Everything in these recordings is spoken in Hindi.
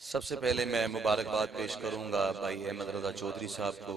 सबसे पहले मैं मुबारकबाद पेश करूँगा भाई अहमद रजा चौधरी साहब को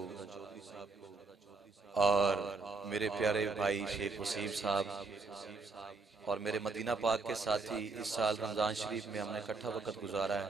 और मेरे प्यारे भाई शेख वसीम साहब और मेरे मदीना पाक के साथी इस साल रमज़ान शरीफ में हमने इकट्ठा वक्त गुजारा है।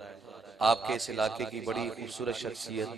आपके इस इलाके की बड़ी खूबसूरत शख्सियत,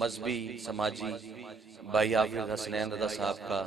मजहबी, समाजी भाई हाफिज हसनैन रजा साहब का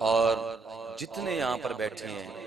और जितने यहाँ पर बैठे हैं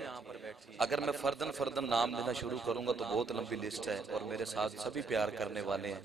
अगर मैं फर्दन फर्दन नाम लेना शुरू करूँगा तो बहुत लंबी लिस्ट है और मेरे साथ सभी प्यार करने वाले हैं।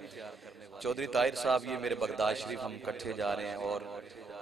चौधरी ताहिर साहब, ये मेरे बगदाद शरीफ हम इकट्ठे जा रहे हैं और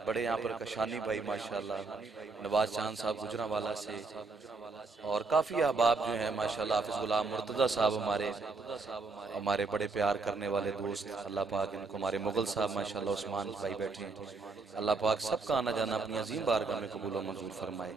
बड़े यहाँ पर कशानी भाई, माशाल्लाह, नवाज़ चाँद साहब गुजरावाला से। और काफ़ी अहबाब जो हैं, माशाल्लाह, हाफिज गुलाम मुर्तज़ा साहब हमारे हमारे बड़े प्यार करने वाले दोस्त, अल्लाह पाक इनको हमारे मुगल साहब, माशाल्लाह, उस्मान भाई बैठे हैं। अल्लाह पाक सबका आना जाना अपनी अजीम बारगाह में कबूल मंजूर फरमाए।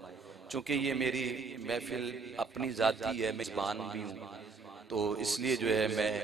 चूँकि ये मेरी महफिल अपनी जाति है मेजबान भी हूँ तो इसलिए जो है मैं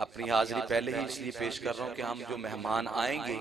अपनी हाजिरी पहले ही इसलिए पेश कर रहा हूँ कि हम जो मेहमान आएँगे,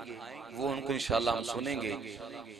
वो उनको इंशाल्लाह हम सुनेंगे।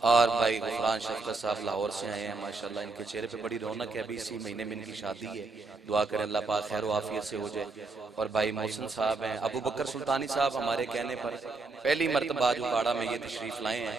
और भाई गुफरान शफकत साहब लाहौर से आए हैं, माशाल्लाह इनके चेहरे पे बड़ी रौनक है, अभी इसी महीने में इनकी शादी है। दुआ करें अल्लाह पाक खैर आफियत से हो जाए। और भाई मोहसिन साहब हैं, अबू बकर सुल्तानी साहब हमारे कहने पर पहली मरतबा जो उकाड़ा में ये तशरीफ़ लाए हैं।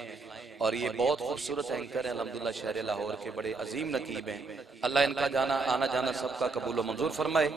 और ये बहुत खूबसूरत एंकर है अलहमदिल्ला शहर लाहौर के बड़े अजीम नकीब हैं। अल्लाह इनका जाना, आना जाना सबका कबूल मंजूर फरमाए।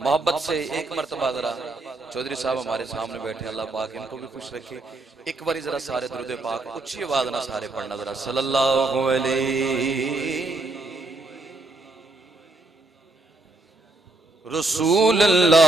मोहब्बत से एक मरतबा जरा चौधरी साहब हमारे सामने बैठे, अल्लाह पाक इनको भी खुश रखे। एक बार जरा सारे दुरुद पाक, उच्ची आवाज़ ना सारे पढ़ना जरा। सल्लल्लाहु अलैहि रसूल अल्लाह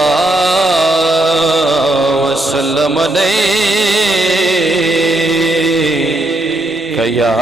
वसल्लम ने कया।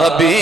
हबी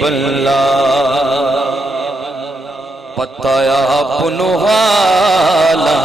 बल्ला पताया पुनहाला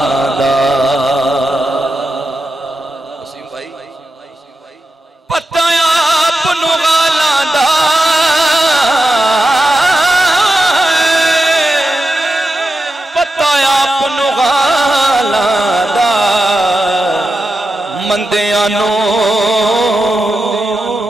ਮੰਦਿਆਂ ਨੂੰ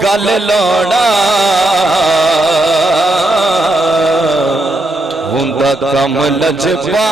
ਗੱਲ ਲਾਉਣਾ। ਹੁੰਦਾ ਕੰਮ ਲਜਪਾ